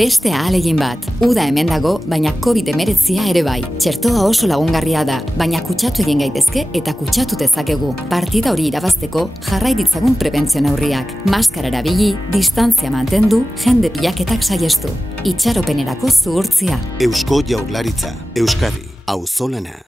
beste ahalegin bat. Uda hemen dago, baina COVID-19 ere bai. Txertoa oso lagungarria da, baina kutsatu egin gaitezke eta kutsatu dezakegu. Partida hori irabazteko jarrai ditzagun prebentzio neurriak. Maskara erabili, distantzia mantendu, jende pilaketak saiestu. Itxaropenerako zuhurtzia. Eusko Jaurlaritza, Euskadi, Auzolana.